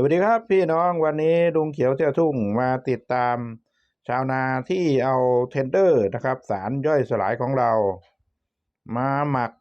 สวัสดีครับพี่น้องวันนี้ลุงเขียวเที่ยวทุ่งมาติดตาม ชาวนาที่เอาเทนเดอร์นะครับ สารย่อยสลายของเรา มาหมัก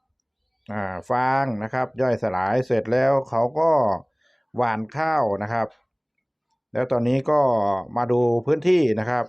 ฟางนะครับ ย่อยสลายเสร็จแล้วเขาก็หว่านข้าวนะครับ แล้วตอนนี้ก็มาดูพื้นที่นะครับ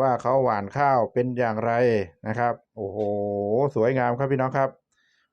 ว่าเขาหว่านข้าวเป็นอย่างไรนะครับ โอ้โหสวยงามครับพี่น้องครับ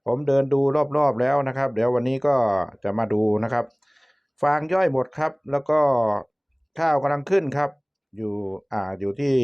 ผมเดินดูรอบๆแล้วนะครับ เดี๋ยววันนี้ก็จะมาดูนะครับ ฟางย่อยหมดครับ แล้วก็ข้าวกำลังขึ้นครับ อยู่อ่าอยู่ที่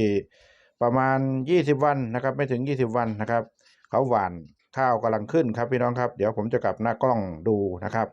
ประมาณยี่สิบวันนะครับ ไม่ถึงยี่สิบวันนะครับเขาหวานข้าวกำลังขึ้นครับพี่น้องครับ เดี๋ยวผมจะกลับหน้ากล้องดูนะครับ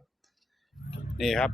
นี่ครับ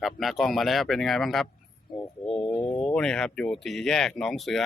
กลับหน้ากล้องมาแล้วเป็นยังไงบ้างครับ โอ้โหนี่ครับ อยู่ตีแยกหนองเสือ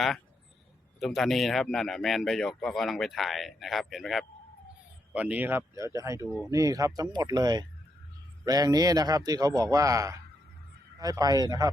ปทุมธานีนะครับนั่นอะแมนใบหยกก็กำลังไปถ่ายนะครับ เห็นไหมครับ วันนี้ครับ เดี๋ยวจะให้ดูนี่ครับทั้งหมดเลย แปลงนี้นะครับ ที่เขาบอกว่าใช้ไปนะครับ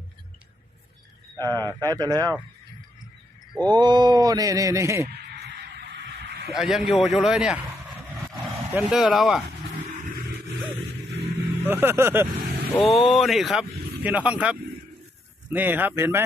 อ่าใช้ไปแล้ว โอ้นี่นี่นี่ยังอยู่อยู่เลยเนี่ยเทนเดอร์เราอะโอ้นี่ครับ พี่น้องครับ นี่ครับเห็นไหม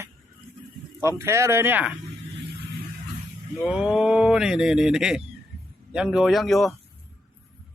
ของแท้เลยเนี่ยโอ้นี่นี่นี่นี่ยังอยู่ยังอยู่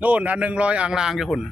นู่นอันหนึ่งลอยอ่างลางอยู่หุ่น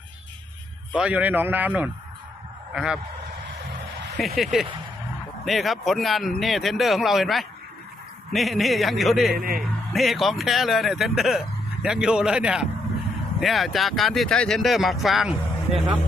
ลอยอยู่ในหนองน้ำนู่นนะครับ นี่ครับผลงานนี่เทนเดอร์ของเราเห็นไหมนี่นี่ยังอยู่นี่นี่ของแท้เลยเนี่ยเทนเดอร์ ยังอยู่เลยเนี่ย เนี่ยจากการที่ใช้เทนเดอร์หมักฟางเนี่ยครับ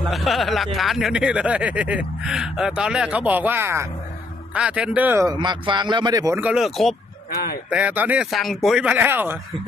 หลักฐานอยู่นี่เลยเออตอนแรกเขาบอกว่า ถ้าเทนเดอร์หมักฟางแล้วไม่ได้ผลก็เลิกครบใช่แต่ตอนนี้สั่งปุ๋ยมาแล้ว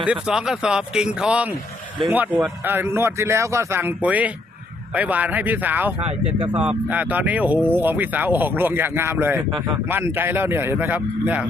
12 กระสอบกิ่งทองหนึ่งงวดขวดเอ่อนวดที่แล้วก็สั่งปุ๋ย ไปหวานให้พี่สาวใช่เจ็ดกระสอบอ่าตอนนี้โอ้โหของพี่สาวออกรวงอย่างงามเลย มั่นใจแล้วเนี่ยเห็นไหมครับ เนี่ย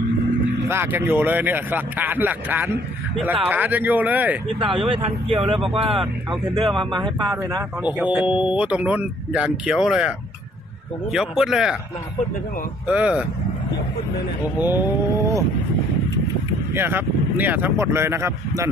ซากยังอยู่เลยเนี่ยหลักฐานหลักฐานพี่หลักสาว ฐานยังอยู่เลย พี่สาวยังไม่ทันเกี่ยวเลยบอกว่าเอาเทนเดอร์มามาให้ป้าด้วยนะ ตอนโอ้โหเกี่ยวเสร็จตรงนู้นอย่างเขียวเลยอะตรงนู้นเขียวปึ๊ดเลยอะหนาปึ๊ดเลยใช่ไหมเออ เขียวปึ๊ดเลยเนี่ยโอ้โห เนี่ยครับ เนี่ยทั้งหมดเลยนะครับ นั่น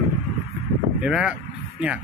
เห็นไหมฮะเนี่ย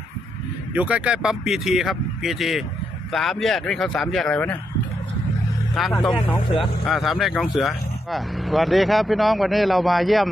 อยู่ใกล้ๆปั๊มพีทีครับพีทีสามแยกนี่เขาสามแยกอะไรวะเนี่ยทางตรงแยกหนองเสืออ่าสามแยกหนองเสือสวัสดีครับพี่น้องวันนี้เรามาเยี่ยม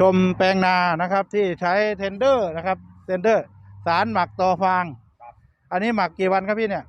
ชมแปลงนานะครับ ที่ใช้เทนเดอร์นะครับเทนเดอร์ สารหมักต่อฟาง อันนี้หมักกี่วันครับพี่เนี่ย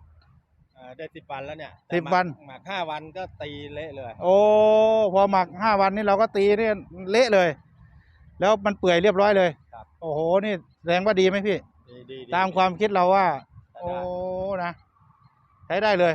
อ่าได้สิบวันแล้วเนี่ยสิบวันหมักห้าวันก็ตีเละเลย โอ้พอหมักห้าวันนี่เราก็ตีเนี่ยเละเลย แล้วมันเปื่อยเรียบร้อยเลยครับโอ้โหนี่แสดงว่าดีไหมพี่ ดีดีดีตามความคิดเราว่าใช้โอ้ได้นะใช้ได้เลย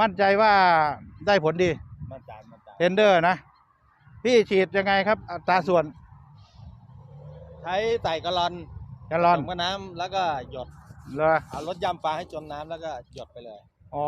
มั่นใจว่าได้ผลดีมั่นใจมั่นใจเทนเดอร์นะ พี่ฉีดยังไงครับ อัตราส่วน ใช้ใส่กะลอนแกลลอนผสมกับน้ำแล้วก็หยดเหรอเอารถย่ำปลาให้จมน้ำแล้วก็หยดไปเลยอ๋อ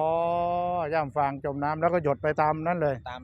ย่ำฟางจมน้ำแล้วก็หยดไปตามนั้นเลย ตาม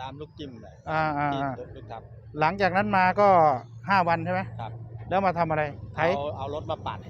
ตามลูกจิ้มเลยอ่าอ่าจิ้มอ่าลูกลูกทับหลังจากนั้นมาก็ห้าวันใช่ไหมครับ แล้วมาทำอะไรไถเอาเอารถมาปั่น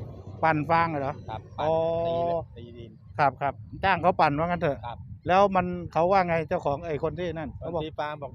ปั่นฟางเหรอ ครับอ๋ปั่นอตีเลยตีดิน ครับครับจ้างเขาปั่นว่างั้นเถอะครับ แล้วมันเขาว่าไงเจ้าของไอ้คนที่นั่นบาเขางบอกทีฟางบอก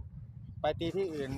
ไปตีที่อื่น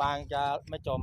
ฟางจะไม่จม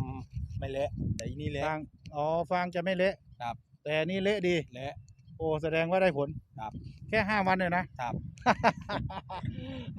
ไม่เละแต่อีนี่เละ ฟางอ๋อฟางจะไม่เละครับ แต่นี่เละดี เละ โอ้แสดงว่าได้ผลครับแค่ห้าวันเนี่ยนะครับ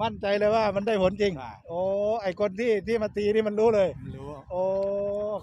มั่นใจเลยว่ามันได้ผลจริงใช่โอ้ไอคนที่ที่มาตีนี่มันรู้เลย ไม่รู้ โอ้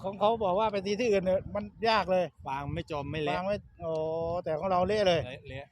ของเขาบอกว่าไปตีที่อื่นเนี่ยมันยากเลยฟางไม่จมไม่ฟาเละงไม่โอ้แต่ของเราเละเลย เละเละ